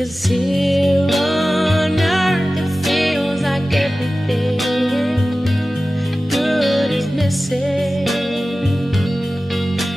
Cause here on earth it feels like everything good is missing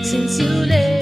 since you left.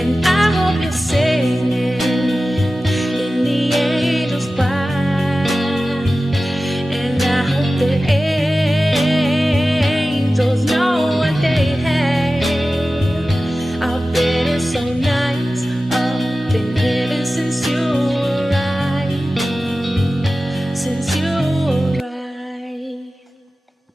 and I hope you're singing.